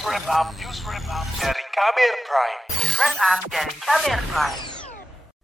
News Wrap Up, News Wrap Up dari Kamer Prime. News Wrap Up dari Kamer Prime.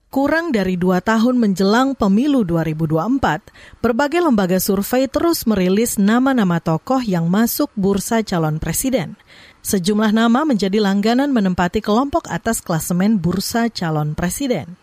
Kurang dari dua tahun menjelang pemilu 2024, berbagai lembaga survei terus merilis nama-nama tokoh yang masuk bursa calon presiden. Sejumlah nama menjadi langganan menempati kelompok atas klasemen bursa calon presiden.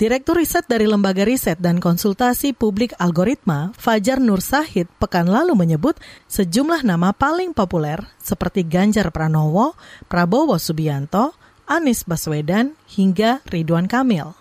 Direktur Riset dari Lembaga Riset dan Konsultasi Publik Algoritma, Fajar Nur Sahid, pekan lalu menyebut sejumlah nama paling populer seperti Ganjar Pranowo, Prabowo Subianto, Anies Baswedan, hingga Ridwan Kamil.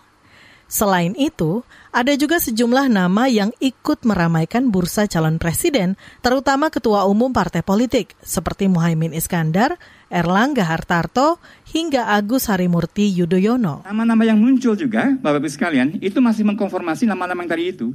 Selain itu, ada juga sejumlah nama yang ikut meramaikan bursa calon presiden, terutama ketua umum partai politik seperti Muhaimin Iskandar, Erlangga Hartarto, hingga Agus Harimurti Yudhoyono. Nama-nama yang muncul juga, Bapak-Ibu sekalian, itu masih mengkonformasi nama-nama yang tadi itu.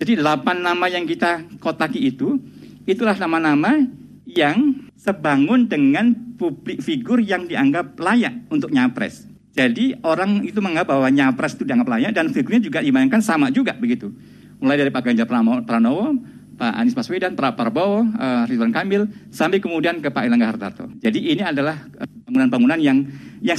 Jadi delapan nama yang kita kotaki itu, itulah nama-nama yang sebangun dengan publik figur yang dianggap layak untuk nyapres. Jadi orang itu menganggap bahwa nyapres itu dianggap layak dan figurnya juga dibayangkan sama juga begitu. Mulai dari Pak Ganjar Pranowo, Pak Anies Baswedan, Pak Prabowo, uh, Ridwan Kamil, sampai kemudian ke Pak Erlangga Hartarto. Jadi ini adalah eh, bangunan-bangunan yang yang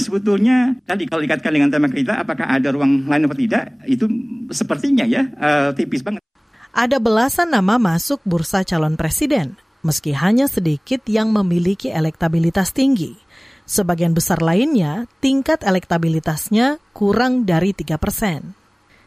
sebetulnya tadi kalau dikatakan dengan tema kita, apakah ada ruang lain atau tidak, itu sepertinya ya uh, tipis banget. Ada belasan nama masuk bursa calon presiden, meski hanya sedikit yang memiliki elektabilitas tinggi. Sebagian besar lainnya, tingkat elektabilitasnya kurang dari 3 persen.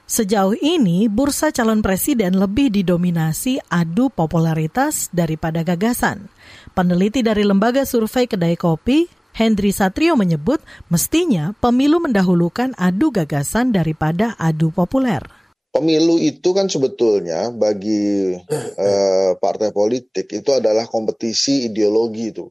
Sejauh ini, bursa calon presiden lebih didominasi adu popularitas daripada gagasan. Peneliti dari lembaga survei kedai kopi, Hendri Satrio menyebut mestinya pemilu mendahulukan adu gagasan daripada adu populer. Pemilu itu kan sebetulnya bagi uh, partai politik itu adalah kompetisi ideologi itu.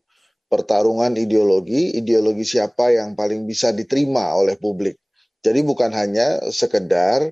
Pertarungan ideologi, ideologi siapa yang paling bisa diterima oleh publik. Jadi bukan hanya sekedar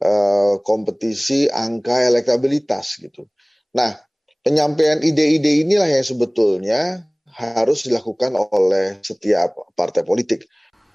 uh, kompetisi angka elektabilitas gitu. Nah, penyampaian ide-ide inilah yang sebetulnya harus dilakukan oleh setiap partai politik.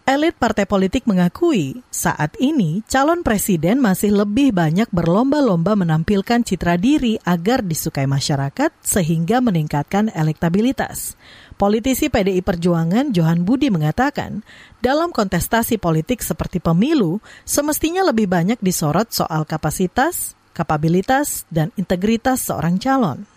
Elit partai politik mengakui saat ini calon presiden masih lebih banyak berlomba-lomba menampilkan citra diri agar disukai masyarakat sehingga meningkatkan elektabilitas. Politisi PDI Perjuangan Johan Budi mengatakan, dalam kontestasi politik seperti pemilu, semestinya lebih banyak disorot soal kapasitas, kapabilitas, dan integritas seorang calon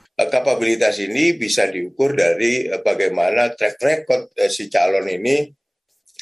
kapabilitas ini bisa diukur dari bagaimana track record si calon ini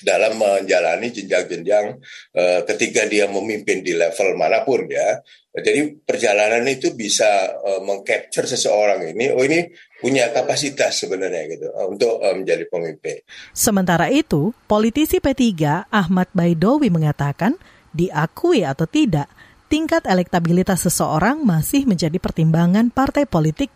dalam menjalani jenjang-jenjang uh, ketika dia memimpin di level mana pun ya. Jadi perjalanan itu bisa uh, mengcapture seseorang ini, oh ini punya kapasitas sebenarnya gitu uh, untuk uh, menjadi pemimpin. Sementara itu, politisi P3 Ahmad Baidowi mengatakan, diakui atau tidak, tingkat elektabilitas seseorang masih menjadi pertimbangan partai politik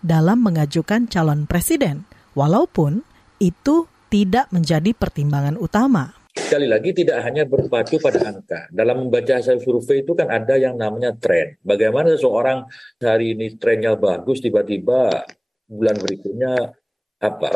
dalam mengajukan calon presiden, walaupun itu tidak menjadi pertimbangan utama. Sekali lagi tidak hanya berpacu pada angka. Dalam membaca hasil survei itu kan ada yang namanya tren. Bagaimana seseorang hari ini trennya bagus, tiba-tiba bulan berikutnya apa?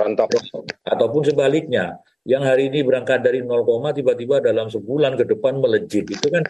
Ataupun sebaliknya, yang hari ini berangkat dari 0, tiba-tiba dalam sebulan ke depan melejit. Itu kan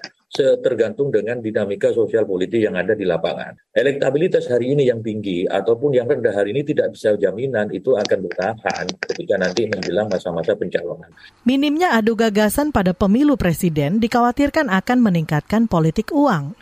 tergantung dengan dinamika sosial politik yang ada di lapangan. Elektabilitas hari ini yang tinggi ataupun yang rendah hari ini tidak bisa jaminan itu akan bertahan ketika nanti menjelang masa-masa pencalonan. Minimnya adu gagasan pada pemilu presiden dikhawatirkan akan meningkatkan politik uang.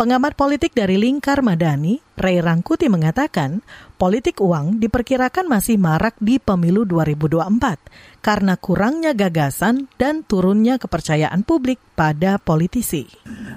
Pengamat politik dari Lingkar Madani, Ray Rangkuti mengatakan, politik uang diperkirakan masih marak di pemilu 2024 karena kurangnya gagasan dan turunnya kepercayaan publik pada politisi.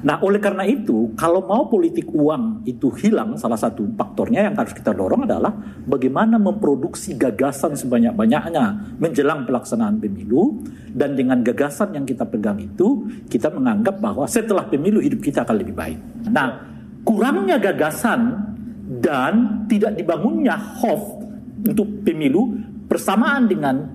Nah, oleh karena itu, kalau mau politik uang itu hilang, salah satu faktornya yang harus kita dorong adalah bagaimana memproduksi gagasan sebanyak-banyaknya menjelang pelaksanaan pemilu dan dengan gagasan yang kita pegang itu, kita menganggap bahwa setelah pemilu hidup kita akan lebih baik. Nah, kurangnya gagasan dan tidak dibangunnya hoax untuk pemilu bersamaan dengan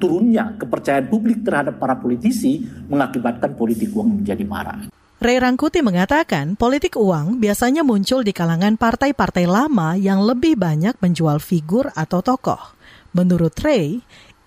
turunnya kepercayaan publik terhadap para politisi mengakibatkan politik uang menjadi marah. Ray Rangkuti mengatakan politik uang biasanya muncul di kalangan partai-partai lama yang lebih banyak menjual figur atau tokoh. Menurut Ray,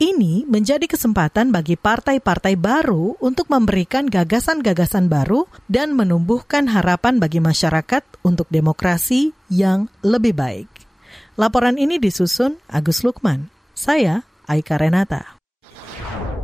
ini menjadi kesempatan bagi partai-partai baru untuk memberikan gagasan-gagasan baru dan menumbuhkan harapan bagi masyarakat untuk demokrasi yang lebih baik. Laporan ini disusun Agus Lukman. Saya Aika Renata.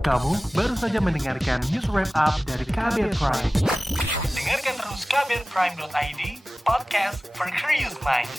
Kamu baru saja mendengarkan news wrap up dari Kabel Prime. Dengarkan terus kabelprime.id, podcast for curious mind.